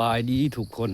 บายดีทุกคน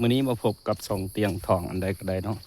มื้อนี้มาพบกับสองเตียงทองอันใดก็ได้เนาะ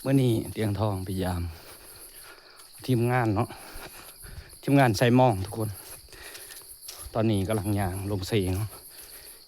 เมื่อนี้เตียงทองพยายาม ทีมงานเนาะทีมงานใส่มองทุกคน ตอนนี้กำลังยางลงเสียงเนาะ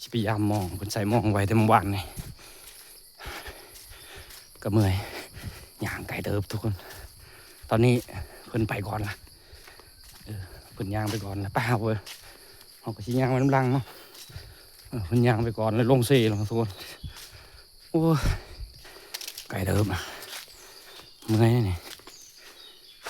สิพยายามมองเพิ่นใส่มองไว้แต่เมื่อวานนี่ก็เมื่อยยางไก่เติบทุกคน ตอนนี้เพิ่นไปก่อนละเออเพิ่นยางไปก่อนละเปล่าเว้ยเอาก็สิย่างไว้น้ำลังเนาะ มันยางไปก่อนเลยลงเซ่ลงทุกคนโอ้ยไก่เดิมอะเมื่อยนี่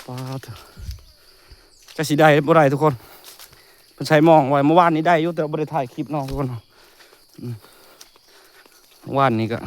ป้าดจะสีได้บ่ได้ทุกคนเพิ่นใช้มองไว้เมื่อวานนี้ได้ยู่แต่บ่ได้ถ่ายคลิปเนาะทุกคนวานนี้ก็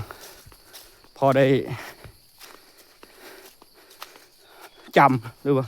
พอได้จำหรือว่า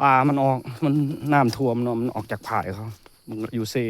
ปลามันออกมันน้ำท่วมเนาะมันออกจากผายเขามันอยู่เซ่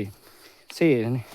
เซ่นั่นนี่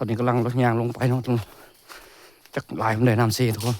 อนนี้กำลังรถยางลงไปเนาะตรงจากลายมันเลยน้ำเสีทุกคน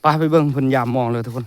ไป้าไปเบิ้งพิ่นยามมองเลยทุกคน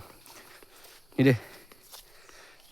นี่ดิ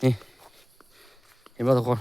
นี่เห็นป่ะทุกคน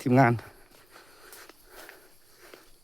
ทีมงาน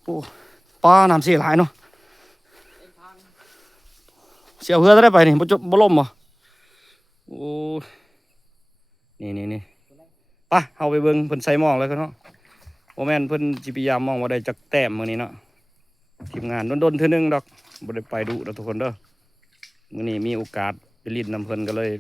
โอ้ป้าน้ำเสียหลายเนาะเสียเพื่อจะได้ไปนี่บ่จบบ่ล่มบ่โอ้นี่นี่นี่ไป้าเอาไปเบิ้งพิ่นใส่มองเลยกันเนาะ โมแมนเพิ่นจิพยายามมองว่าได้จักแต้มมื้อนี้เนาะทีมงานดนๆเทื่อนึงดอกบ่ได้ไปดุดอกทุกคนเด้อมื้อนี้มีโอกาสไปลิ้นน้ำเพิ่นก็เลย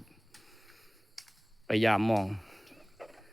ไปยามมอง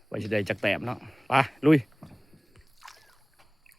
ว่าสิได้จักแต้มเนาะไปลุย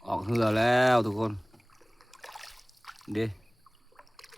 ออกเหือแล้วทุกคนเด้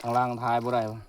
ทางล่างทายบ่ได้วะ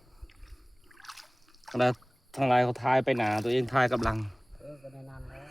ทางล่างทางลายเขาทายไปหนาตัวเองทายกับหลังเออก็ได้นานแล้ว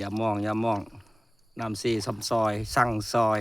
อย่ามอง อย่ามองน้ำซีซ้ำซอย สั่งซอย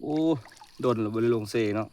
โอ้ดนหรือบริลงเซเนาะ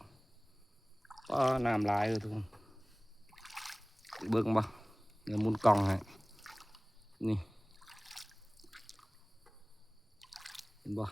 ก็น้ำลายเลยทุกคนเบิ่งบ่เดี๋ยวมุนกล่องให้นี่เห็นบ่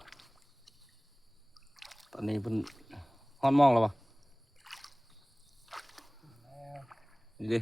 ตอนนี้เพิ่นฮอนมองแล้วบ่นี่ดิ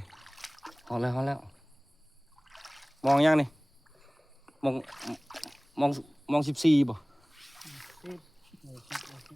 ฮอนแล้วฮอนแล้ว มองยังนี่ มองมองมองสิบสี่บ่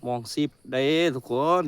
มองสิบได้ทุกคน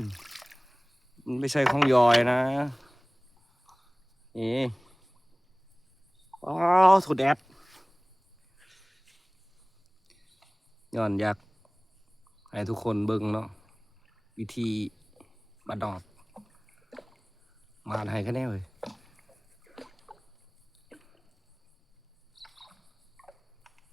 มันไม่ใช่ของยอยนะ นี่ว้าวสุดแดดย้อนอยากให้ทุกคนเบิ่งเนาะวิธีมาดอด มาให้คะแนนเลย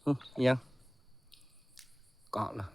หึอิห ยังเกาะเหรอ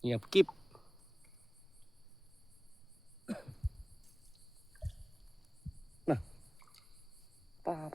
เงียบกิ๊บ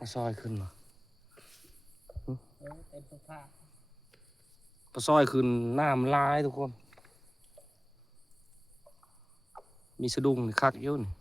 ป้าปลาซอยขึ้นมาเออเต็มสภาพปลาซอยขึ้นน้ำลายทุกคน มีสะดุ้งนี่คักเยอะนี่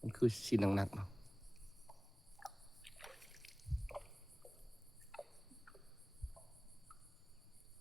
มันคือสิ่งหนักๆเนาะ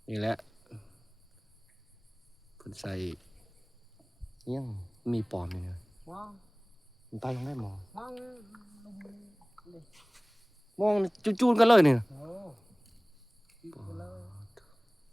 นี่แหละเพิ่นใส่อิหยัง มีปอมนี่นะมองมันตายยังได้มองมอง มองจูนๆกันเลยนี่โอ้ขี้ไปเลย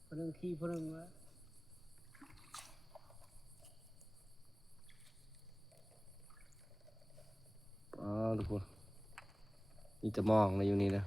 พนึงขี้พนึงแล้วอ๋อทุกคนนี่จะมองในอยู่นี่นะ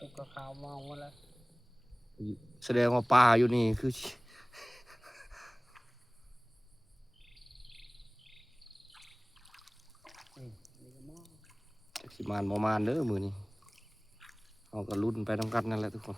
ตุกกระขาวมองหมาแล้วแสดงว่าป่าอยู่นี่คือ นี่นี่ก็มอง จัก สิมานบ่มานเด้อมือนี้เอาก็รุ่นไปทั้งกันนั่นแหละทุกคน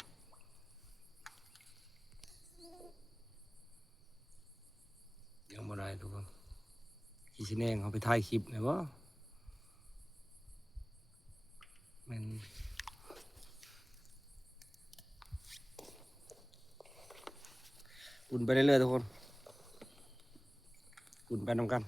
ยังบ่ได้ทุกคนขี่ชิแนงเขาไปถ่ายคลิปไหนวะมันรุ่นไปเรื่อยๆทุกคนขุนไปนำกัน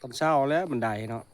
ตอนเช้าแล้วบันได้เนาะ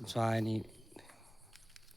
ตอนชายนี่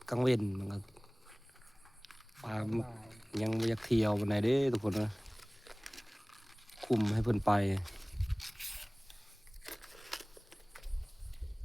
กลางเว้นมันก็ปลาบายยังไม่อยากเที่ยวบันไดเด้ทุกคนนะคุมให้เพิ่นไป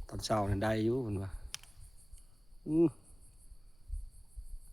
ตอนเช้านี่ได้อยู่เพิ่นว่าอือ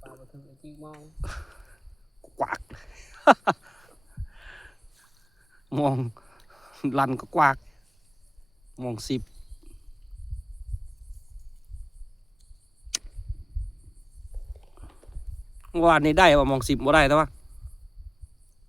ปลาบ่ถึงไอ้จีมองกวากมองลันก็กวากมองสิบ เมื่อวานนี้ได้ว่ามองสิบบ่ได้แต่ว่า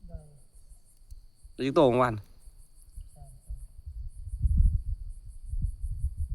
ได้หรือโตเมื่อวาน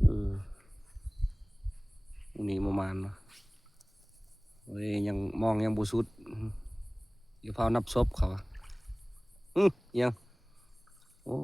เออวันนี้ประมาณวะเฮ้ยยังมองยังบูสุดเดี๋ยวพานับศพเขาอะอือยังโอ้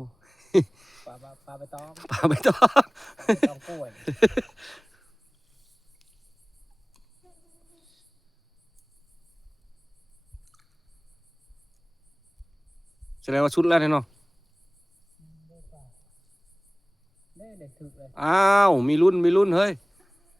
ปลาปลาปลาไปตองปลาไปต่อปลาไปตองกล้วย แสดงว่าชุดแล้วเนี่ยเนาะเด้เด็กถึกเลยอ้าว มีรุ่น มีรุ่น เฮ้ย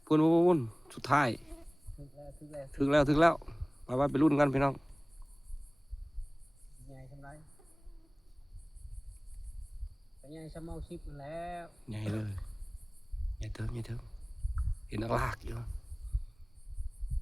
พูนพูนพูนสุดท้ายถึกแล้วถึกแล้วถึงแล้ว ถึงแล้วไปไปไปรุ่นกันพี่น้องใหญ่ทำไรไปใหญ่ชะเมาชิปนั่นแล้วใหญ่เลยใหญ่เถิงใหญ่เถิงเห็นนักลากอยู่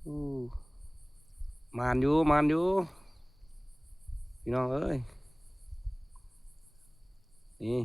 อู้มานอยู่มานอยู่พี่น้องเอ้ย นี่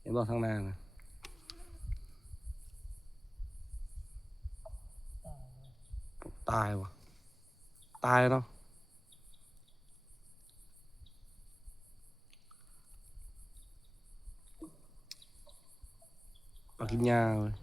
เห็นบอกทางหน้านะตายวะตายแล้วเนาะปลากินยาเว้ย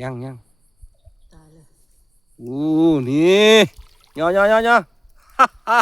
ยังยังตายเลยอู้นี่ยอยอยอยอฮ่าฮ่า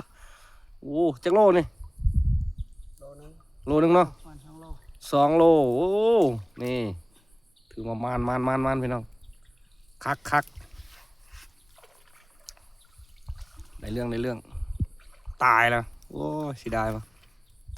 โอ้จักโลนี่โลนึง โลหนึงเนาะวันสองโลสองโลโอ้นี่ ถือมามานมานมานมานพี่น้องคักคักในเรื่องในเรื่อง ตายแล้วโอ้ยเสียดายปะ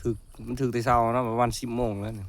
ถึกมันถึกแต่เช้าเนาะประมาณสิบโมงแล้วเนี่ย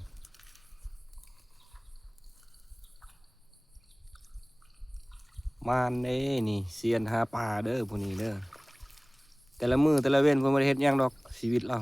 มานเด้นี่เซียนหาปลาเด้อพวกนี้เด้อแต่ละมือแต่ละเว้นเพิ่นบ่ได้เฮ็ดหยังดอกชีวิตเรา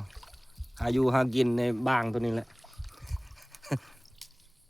หาอยู่หากินในบ้างตัวนี้แหละ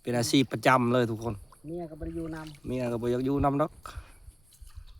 เป็นอาชีพประจำเลยทุกคน เมียก็บ่ได้อยู่นเมียก็บ่อยากอยู่นำดอก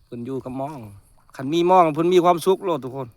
เพิ่นอยู่กับหมองคันมีหมองเพิ่นมีความสุขโลดทุกคน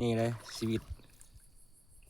นี่เลยชีวิต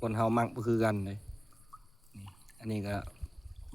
คนเฮามักบ่คือกันเลยนี่อันนี้ก็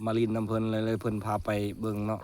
มาลินน้ำเพิ่นเลยเลยเพิ่นพาไปเบิ่งเนาะ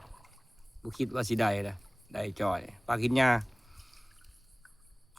บ่คิดว่าสิได้เด้อได้จอยปลากินยา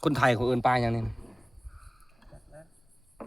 คนไทยเขาเอิ้นปลาหยังนี่นะำจักแล้ว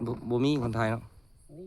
บ่บ่มีคนไทยเนาะนี่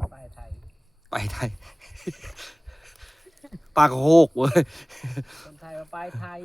มันไปไทยไปไทย ปลากระโฮกเว้ย คนไทยมาไปไทย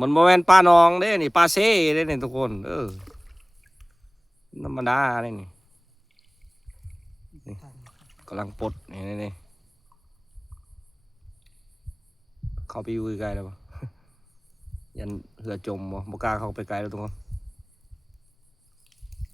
มันบ่แม่นปลานองเด้นี่ปลาเซ่เด้นี่ทุกคน เออธรรมดาเด้นี่กำลังปลดนี่นี่นี่เข้าไปอยู่ไกลแล้วบ่ยันเหือจมบ่บ่กล้าเข้าไปไกลแล้วทุกคน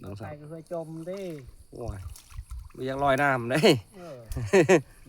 น้องไทสาวยก็เคยจมเด้โอ้ยบ่อยากลอยน้ำเด้ เออ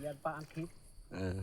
ยันปลาอังกฤษเออ